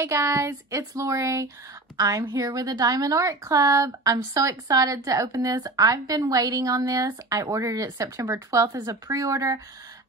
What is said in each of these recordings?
Hey guys, it's Lori. I'm here with the Diamond Art Club. I'm so excited to open this. I've been waiting on this. I ordered it September 12th as a pre-order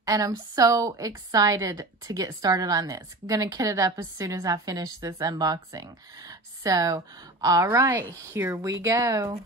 and I'm so excited to get started on this. Gonna kit it up as soon as I finish this unboxing. So, all right, here we go.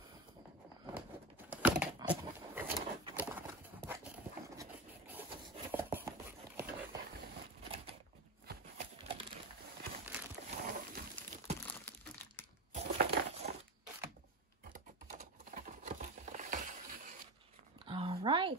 All right.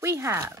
We have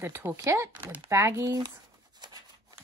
the toolkit with baggies.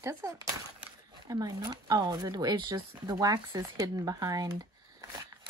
Doesn't, am I not? Oh, the, it's just, the wax is hidden behind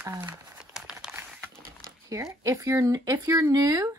uh, here. If you're, if you're new,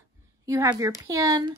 you have your pen,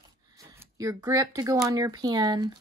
your grip to go on your pen,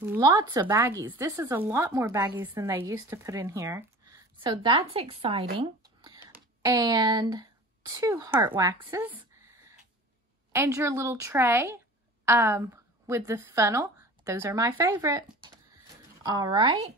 lots of baggies. This is a lot more baggies than they used to put in here. So that's exciting. And two heart waxes. And your little tray um, with the funnel. Those are my favorite. All right.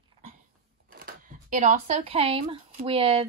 It also came with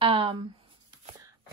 um,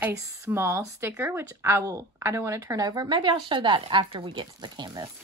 a small sticker, which I will, I don't want to turn over. Maybe I'll show that after we get to the canvas.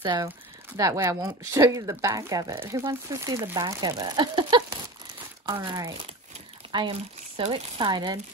So that way I won't show you the back of it. Who wants to see the back of it? All right. I am so excited.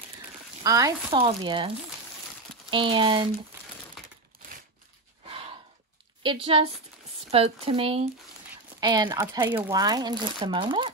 I saw this and it just spoke to me and I'll tell you why in just a moment.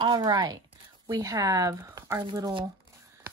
All right. We have our little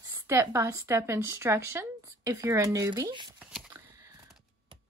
step-by-step -step instructions if you're a newbie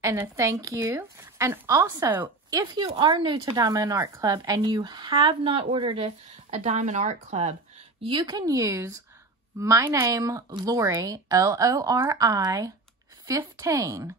and a thank you. And also, if you are new to Diamond Art Club and you have not ordered a, a Diamond Art Club, you can use my name, Lori, L-O-R-I, 15,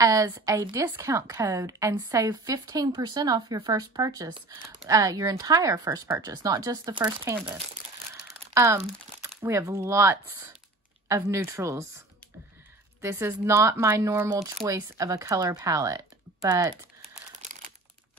as a discount code and save 15% off your first purchase, uh, your entire first purchase, not just the first canvas. Um, we have lots of neutrals. This is not my normal choice of a color palette, but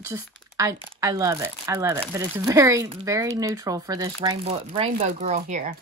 just I I love it. I love it. But it's very, very neutral for this rainbow rainbow girl here.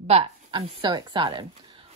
But I'm so excited.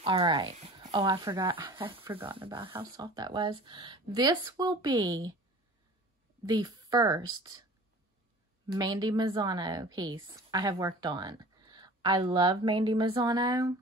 All right. Oh, I forgot. I forgotten about how soft that was. This will be the first Mandie Manzano piece I have worked on. I love Mandie Manzano.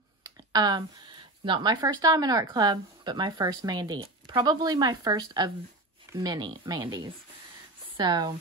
Um, not my first Diamond Art Club, but my first Mandie. Probably my first of many Mandies. So,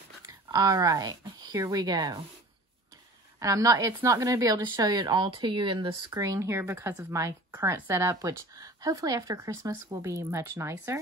all right, here we go. And I'm not, it's not going to be able to show it all to you in the screen here because of my current setup, which hopefully after Christmas will be much nicer.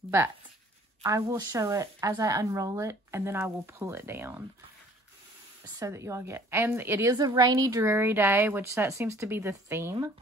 But I will show it as I unroll it and then I will pull it down so that you all get, and it is a rainy, dreary day, which that seems to be the theme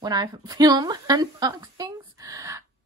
when I film unboxings.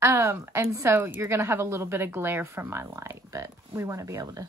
Um, and so you're going to have a little bit of glare from my light, but we want to be able to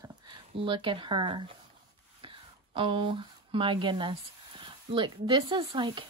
look at her. Oh my goodness. Look, this is like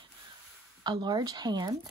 a large hand.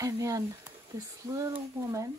And then this little woman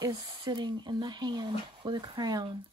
is sitting in the hand with a crown.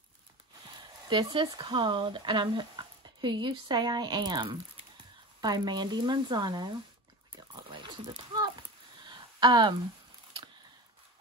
This is called, and I'm Who You Say I Am by Mandie Manzano. Get all the way to the top. Um,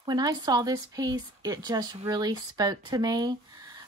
when I saw this piece, it just really spoke to me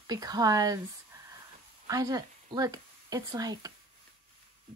because I just, look, it's like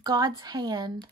God's hand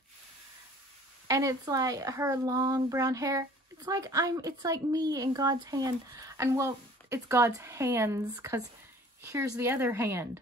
and it's like her long brown hair. It's like I'm, it's like me in God's hand. And well, it's God's hands because here's the other hand.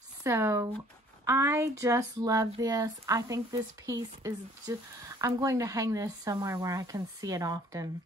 So I just love this. I think this piece is just, I'm going to hang this somewhere where I can see it often.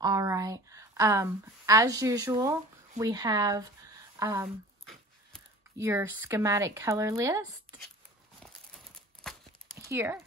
All right. Um, as usual, we have um, your schematic color list here.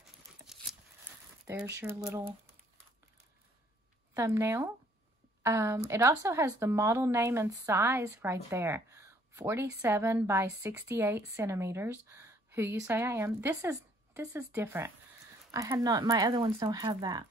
There's your little thumbnail. Um, it also has the model name and size right there. 47 by 68 centimeters. Who you say I am. This is this is different. I had not, my other ones don't have that.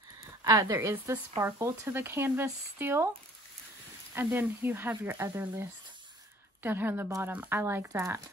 Uh, there is the sparkle to the canvas still. And then you have your other list down here on the bottom. I like that.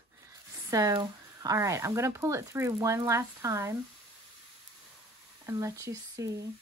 So, all right, I'm going to pull it through one last time and let you see.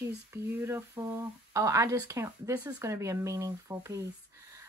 She's beautiful. Oh, I just can't, this is going to be a meaningful piece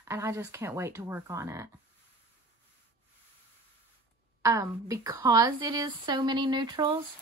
and I just can't wait to work on it. Um, because it is so many neutrals,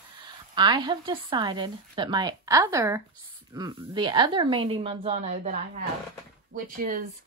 I have decided that my other, the other Mandie Manzano that I have, which is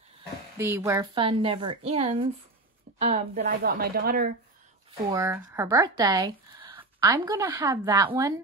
the Where Fun Never Ends, um, that I got my daughter for her birthday, I'm going to have that one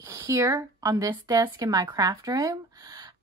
here on this desk in my craft room.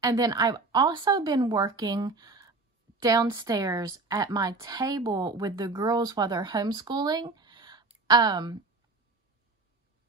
And then I've also been working downstairs at my table with the girls while they're homeschooling. Um,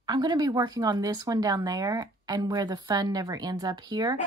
I'm going to be working on this one down there and where the fun never ends up here.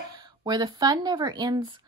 Where the fun never ends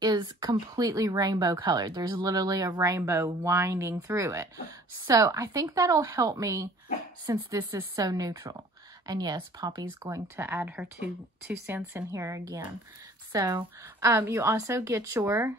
is completely rainbow colored. There's literally a rainbow winding through it. So I think that'll help me since this is so neutral. And yes, Poppy's going to add her two, two cents in here again. So um, you also get your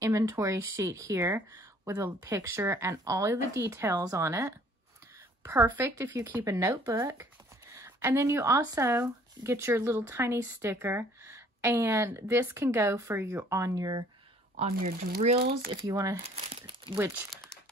inventory sheet here with a picture and all of the details on it. Perfect if you keep a notebook. And then you also get your little tiny sticker and this can go for your on your on your drills if you want to which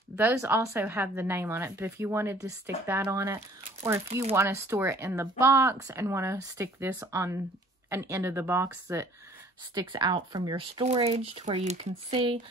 those also have the name on it but if you wanted to stick that on it or if you want to store it in the box and want to stick this on an end of the box that sticks out from your storage to where you can see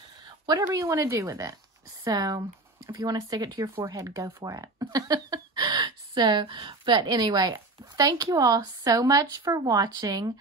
whatever you want to do with it so if you want to stick it to your forehead go for it so but anyway thank you all so much for watching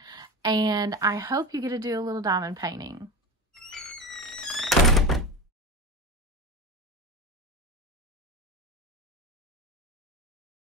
and I hope you get to do a little diamond painting.